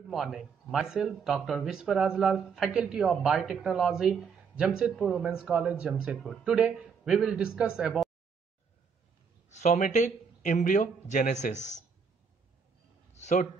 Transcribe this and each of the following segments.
Good morning. Myself, Dr. Vishwa Raj Lal, Faculty of Biotechnology, Jamshedpur Women's College, Jamshedpur. Today, we will discuss about somatic embryogenesis. So,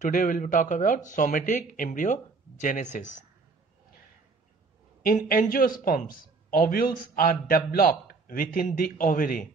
today we will talk about somatic embryogenesis. In angiosperms, ovules are developed within the ovary.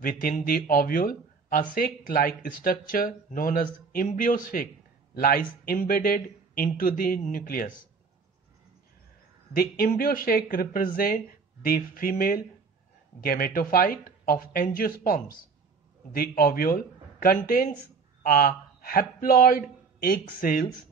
Within the ovule, a sac-like structure known as embryo sac lies embedded into the nucellus. The embryo sac represents the female gametophyte of angiosperms. The ovule contains a haploid egg cells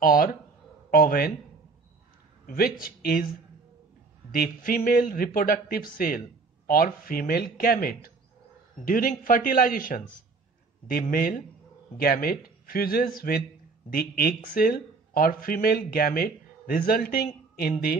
or ovum which is the female reproductive cell or female gamete. During fertilizations, the male gamete fuses with the egg cell or female gamete resulting in the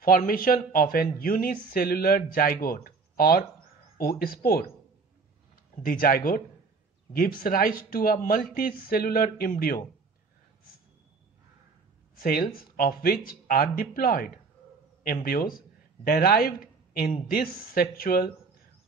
formation of an unicellular zygote or oospore. The zygote gives rise to a multicellular embryo, cells of which are diploid. Embryos derived in this sexual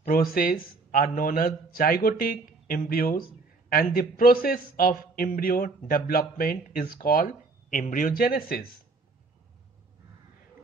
process are known as zygotic embryos and the process of embryo development is called embryogenesis.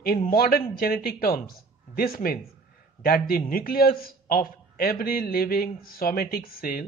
In modern genetic terms, this means that the nucleus of every living somatic cell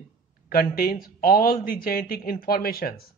contains all the genetic informations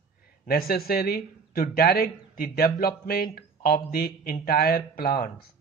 necessary to direct the development of the entire plants.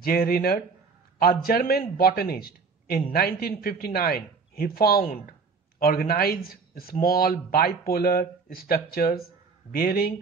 J. Reinert, a German botanist, in 1959 he found organized small bipolar structures bearing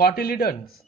cotyledons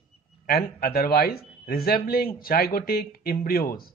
and otherwise resembling zygotic embryos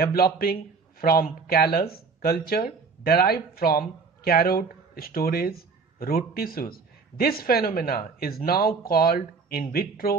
developing from callus culture derived from carrot storage root tissues. This phenomena is now called in vitro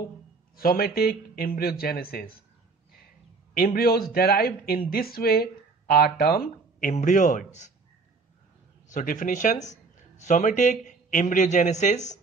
somatic embryogenesis. Embryos derived in this way are termed embryoids. So definitions somatic embryogenesis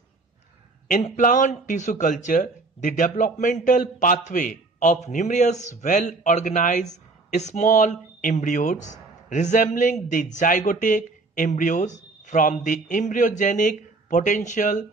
in plant tissue culture the developmental pathway of numerous well organized small embryos resembling the zygotic embryos from the embryogenic potential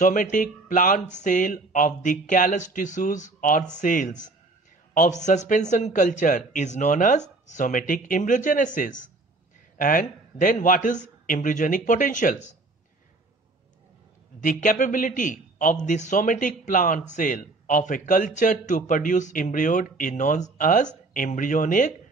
somatic plant cell of the callus tissues or cells of suspension culture is known as somatic embryogenesis. And then what is embryogenic potentials? The capability of the somatic plant cell of a culture to produce embryo is known as embryonic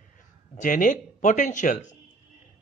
genic potentials.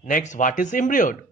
Next, what is embryo?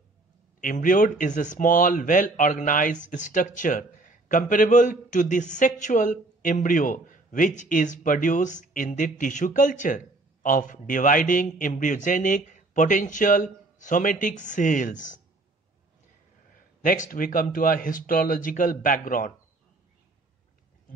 Embryo is a small, well-organized structure comparable to the sexual embryo which is produced in the tissue culture of dividing embryogenic potential somatic cells. Next, we come to our historical background.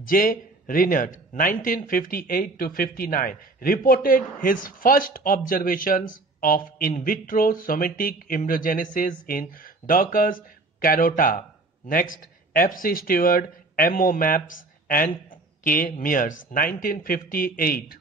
J. Reinert, 1958 to 59, reported his first observations of in vitro somatic embryogenesis in Daucus carota. Next, F. C. Steward, M. O. Mapes, and K. Mears, 1958.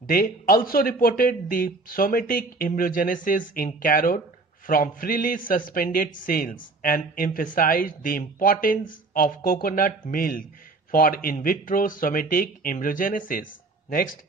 They also reported the somatic embryogenesis in carrot from freely suspended cells and emphasized the importance of coconut milk for in vitro somatic embryogenesis. Next,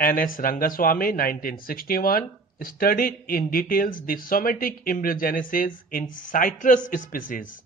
N.S. Rangaswamy 1961 studied in details the somatic embryogenesis in citrus species.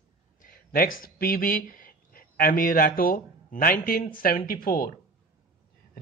Next, P.B. Ammirato 1974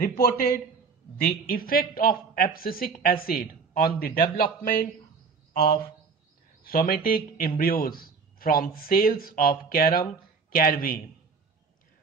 reported the effect of abscisic acid on the development of somatic embryos from cells of Carum carvi.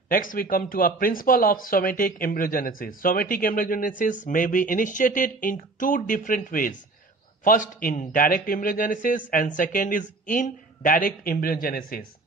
Next, we come to a principle of somatic embryogenesis. Somatic embryogenesis may be initiated in two different ways. First, in direct embryogenesis and second is in indirect embryogenesis.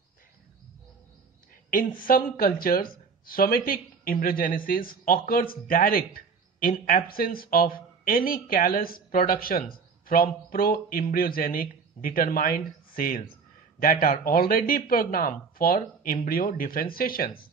In some cultures, somatic embryogenesis occurs direct in absence of any callus productions from pro-embryogenic determined cells. that are already programmed for embryo differentiations.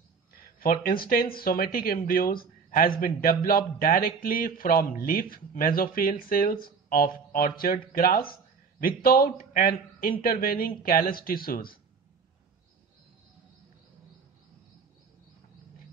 For instance, somatic embryos has been developed directly from leaf mesophyll cells of orchard grass without an intervening callus tissues.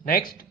Next,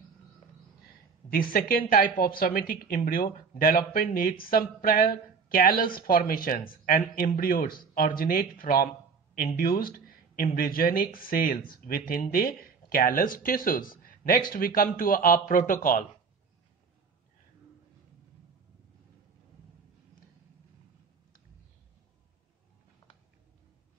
the second type of somatic embryo development needs some prior callus formations and embryos originate from induced embryogenic cells within the callus tissues. Next we come to our protocol.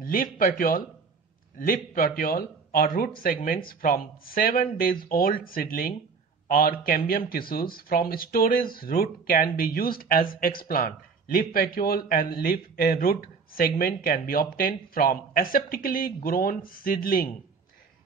Leaf petiole, leaf petiole or root segments from 7 days old seedling or cambium tissues from storage root can be used as explant. Leaf petiole and leaf uh, root segment can be obtained from aseptically grown seedling.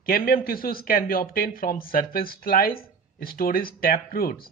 Cambium tissues can be obtained from surface slice storage tap roots.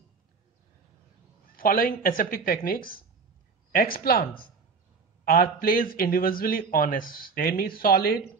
Following aseptic techniques, explants are placed individually on a semi-solid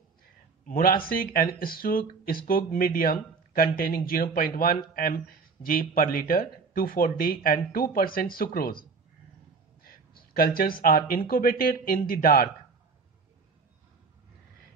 Murashige and Skoog medium containing 0.1 mg G per liter, 2,4-D and 2% sucrose. Cultures are incubated in the dark.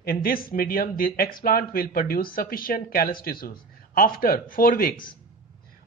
In this medium, the explant will produce sufficient callus tissues. After 4 weeks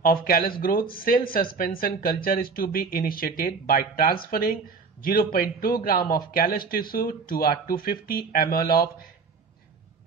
of callus growth, cell suspension culture is to be initiated by transferring 0.2 gram of callus tissue to a 250 ml of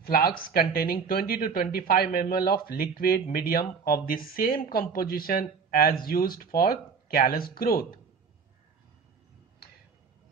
flask containing 20 to 25 ml of liquid medium of the same composition as used for callus growth.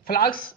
Flasks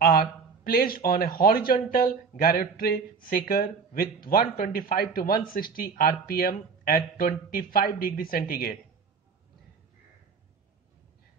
are placed on a horizontal gyratory shaker with 125 to 160 rpm at 25 degree centigrade.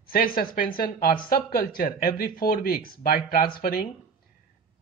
Cell suspension or subculture every 4 weeks by transferring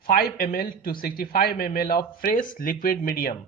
5 ml to 65 ml of fresh liquid medium.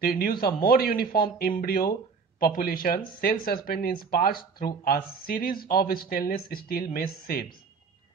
To induce a more uniform embryo population, cell suspension is passed through a series of stainless steel mesh sieves.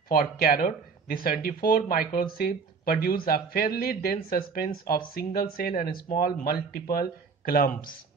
For carrot, the 74 micron sieve produce a fairly dense suspense of single cell and small multiple clumps.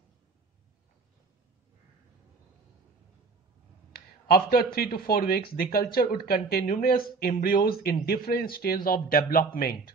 After 3 to 4 weeks, the culture would contain numerous embryos in different stages of development.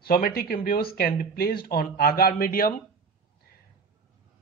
Somatic embryos can be placed on agar medium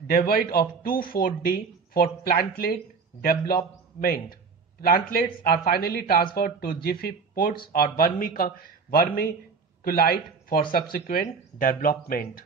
devoid of 2,4-D for plantlet development. Plantlets are finally transferred to jiffy pots or vermiculite for subsequent development.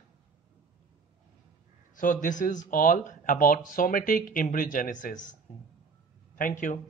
So this is all about somatic embryogenesis. Thank you.